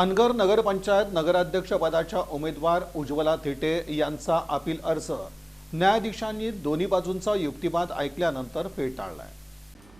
अनगर नगरपंचायत नगराध्यक्षपदाच्या उमेदवार उज्ज्वला थिटे यांचा अपील अर्ज. न्यायाधीशांनी दोन्ही बाजूंचा युक्तिवाद ऐकल्यानंतर फेटाळलाय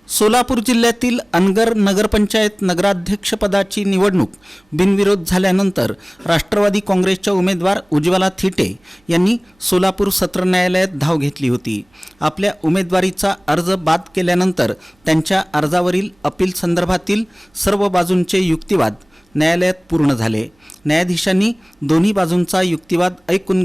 सोलापूर जिल्ह्यातील अनगर नगरपंचायत नगराध्यक्षपदाची निवडणूक बिनविरोध झाल्यानंतर राष्ट्रवादी काँग्रेसच्या उमेदवार उज्ज्वला थिटे यांनी सोलापूर सत्र न्यायालयात धाव घेतली होती. आपल्या उमेदवारीचा अर्ज बाद केल्यानंतर त्यांच्या अर्जावरील अपील संदर्भातील सर्व बाजूंचे युक्तिवाद न्यायालयात पूर्ण झाले. न्यायाधीशांनी दोन्ही बाजूंचा युक्तिवाद ऐकून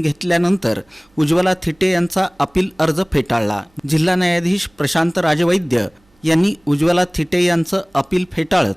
घेतल्यानंतर उज्ज्वला थिटे यांचा अपील अर्ज फेटाळला. जिल्हा न्यायाधीश प्रशांत राजवैद्य यांनी उज्ज्वला थिटे यांचं अपील फेटाळत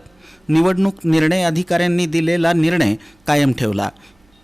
निवडणूक निर्णय अधिकाऱ्यांनी दिलेला निर्णय कायम ठेवला.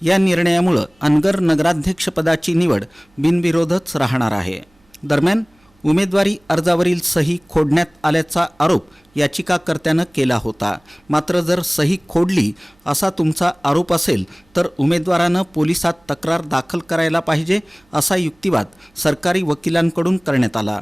या निर्णयामुळं अनगर नगराध्यक्षपदाची निवड बिनविरोधच राहणार आहे. दरम्यान उमेदवारी अर्जावरील सही खोडण्यात आल्याचा आरोप याचिकाकर्त्यानं केला होता. मात्र जर सही खोडली असा तुमचा आरोप असेल तर उमेदवारानं पोलिसात तक्रार दाखल करायला पाहिजे असा युक्तिवाद सरकारी वकिलांकडून करण्यात आला.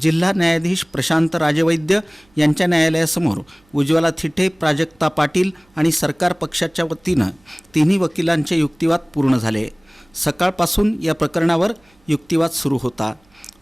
जिल्हा न्यायाधीश प्रशांत राजवैद्य यांच्या न्यायालयासमोर उज्ज्वला थिटे प्राजक्ता पाटील आणि सरकार पक्षाच्या वतीनं तिन्ही वकिलांचे युक्तिवाद पूर्ण झाले. सकाळपासून या प्रकरणावर युक्तिवाद सुरू होता.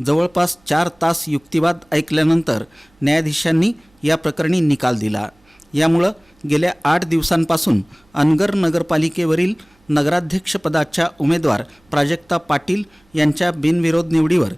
जवळपास चार तास युक्तिवाद ऐकल्यानंतर न्यायाधीशांनी या प्रकरणी निकाल दिला. यामुळं गेल्या आठ दिवसांपासून अनगर नगरपालिकेवरील नगराध्यक्षपदाच्या उमेदवार प्राजक्ता पाटील यांच्या बिनविरोध निवडीवर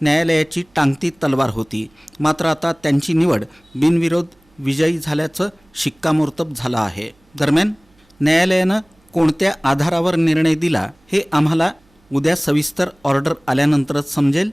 न्यायालयाची टांगती तलवार होती. मात्र आता त्यांची निवड बिनविरोध विजयी झाल्याचं शिक्कामोर्तब झालं आहे. दरम्यान न्यायालयानं कोणत्या आधारावर निर्णय दिला हे आम्हाला उद्या सविस्तर ऑर्डर आल्यानंतरच समजेल.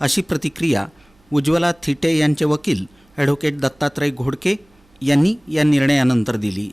अशी प्रतिक्रिया उज्ज्वला थिटे यांचे वकील ॲडव्होकेट दत्तात्रय घोडके यांनी या निर्णयानंतर दिली.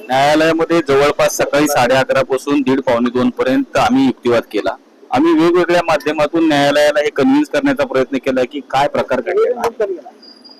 न्यायालयामध्ये जवळपास सकाळी साडे अकरा पासून दीड पावणे दोन पर्यंत आम्ही युक्तिवाद केला. आम्ही वेगवेगळ्या माध्यमातून न्यायालयाला हे कन्व्हिन्स करण्याचा प्रयत्न केला की काय प्रकार घडलेला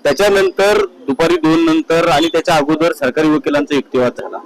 त्याच्यानंतर दुपारी दोन नंतर आणि त्याच्या अगोदर सरकारी वकिलांचा युक्तिवाद झाला.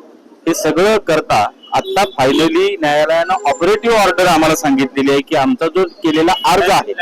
हे सगळं करता आता फायनली न्यायालयानं ऑपरेटिव्ह ऑर्डर आम्हाला सांगितलेली आहे की आमचा जो केलेला अर्ज आहे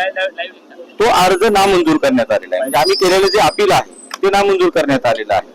तो अर्ज नामंजूर करण्यात आलेला आहे. म्हणजे आम्ही केलेलं जे अपील आहे ते नामंजूर करण्यात आलेलं आहे.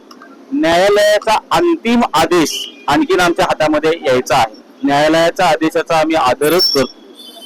न्यायालयाचा अंतिम आदेश आणखीन आमच्या हातामध्ये यायचा आहे. न्यायालयाच्या आदेशाचा आम्ही आदरच करतो.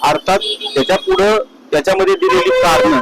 अर्थात त्याच्या पुढं त्याच्यामध्ये दिलेली कारण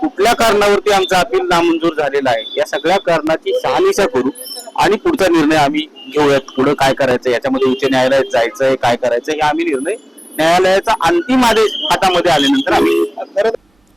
कुठल्या कारणावरती आमचा अपील नामंजूर झालेला आहे या सगळ्या कारणाची शहानिशा करू आणि पुढचा निर्णय आम्ही घेऊयात. पुढं काय करायचं याच्यामध्ये उच्च न्यायालयात जायचंय काय करायचं हे आम्ही निर्णय न्यायालयाचा अंतिम आदेश हातामध्ये आल्यानंतर आम्ही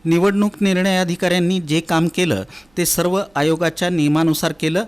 निवडणूक निर्णय अधिकाऱ्यांनी जे काम केलं ते सर्व आयोगाच्या नियमानुसार केलं.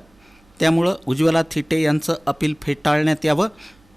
त्यामुळं उज्ज्वला थिटे यांचं अपील फेटाळण्यात यावं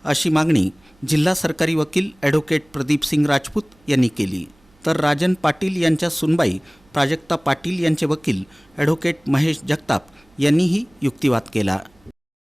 अशी मागणी जिल्हा सरकारी वकील ॲडव्होकेट प्रदीप सिंग राजपूत यांनी केली. तर राजन पाटील यांच्या सुनबाई प्राजक्ता पाटील यांचे वकील ॲडव्होकेट महेश जगताप यांनीही युक्तिवाद केला.